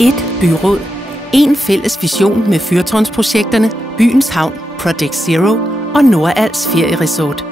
Et byråd, en fælles vision med fyrtårnsprojekterne Byens Havn, Project Zero og Nordals Ferieresort.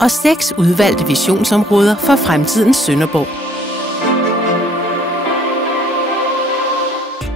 Og seks udvalgte visionsområder for fremtidens Sønderborg.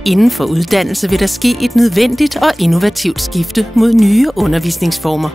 Inden for uddannelse vil der ske et nødvendigt og innovativt skifte mod nye undervisningsformer.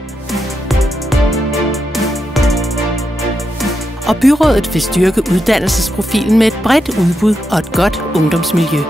Og byrådet vil styrke uddannelsesprofilen med et bredt udbud og et godt ungdomsmiljø.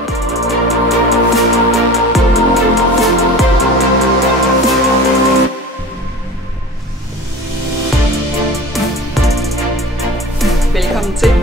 Velkommen til.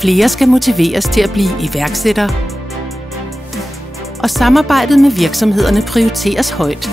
Flere skal motiveres til at blive iværksættere. Og samarbejdet med virksomhederne prioriteres højt.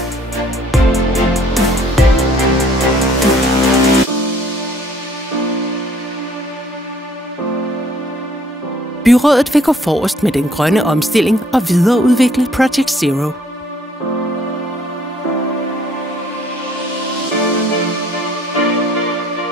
Byrådet vil gå forrest med den grønne omstilling og videreudvikle Project Zero.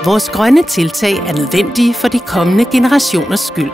Vores grønne tiltag er nødvendige for de kommende generationers skyld.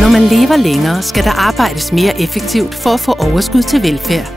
Når man lever længere, skal der arbejdes mere effektivt for at få overskud til velfærd.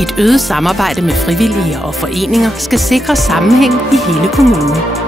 Et øget samarbejde med frivillige og foreninger skal sikre sammenhæng i hele kommunen.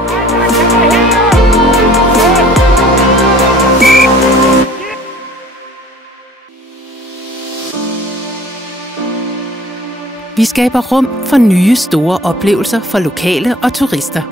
Vi skaber rum for nye store oplevelser for lokale og turister.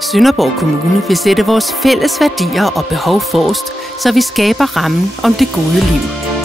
Sønderborg Kommune vil sætte vores fælles værdier og behov forrest, så vi skaber rammen om det gode liv.